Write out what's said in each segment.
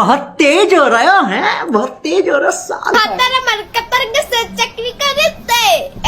बहुत तेज हो रहा है बहुत तेज हो रहा साल হাতারা মার্কাতার কাছে চাকরি করতে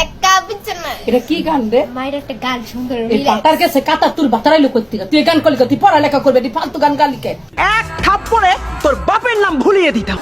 একটা বিছানা এটা কি গান রে মায়ের একটা গান সুন্দর এই পাতার কাছে কাতা তুল বাতারাইলো করতে তুই এই গান করলি তুই পড়ালেখা করবে তুই ফালতু গান গালি কে এক থাপ্পড়ে তোর বাপের নাম ভুলিয়ে দিতাম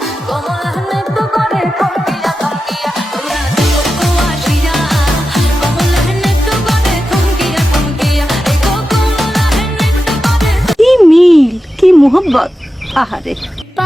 কি মিল কি মোহব্বত আহারে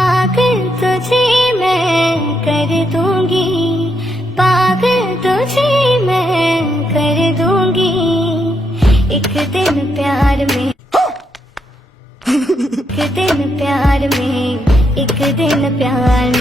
पागल तुझे मैं कर दूँगी, पागल तुझे मैं कर दूँगी। एक दिन प्यार में, एक दिन प्यार में, एक दिन प्यार में।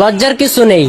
লজ্জার কিছু নেই।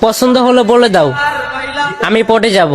পছন্দ হলে বলে দাও। আমি পটে যাব।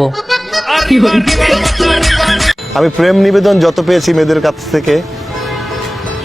আমি প্রেম নিবেদন যত পেয়েছি মেয়েদের কাছ থেকে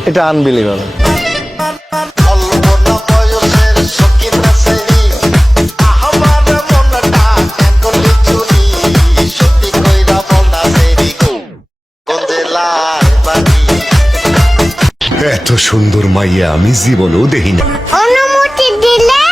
এটা আনবিলিভেবল এত সুন্দর মাইয়া আমি জীবনেও দেখি না অনুমতি দিলে?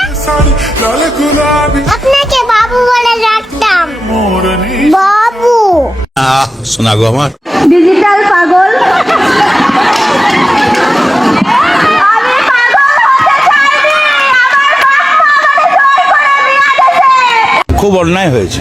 আপনাকে বাবু বলে ডাকতাম। বাবু। শোনা গো আমার। ডিজিটাল পাগল। খুব অন্যায় হয়েছে।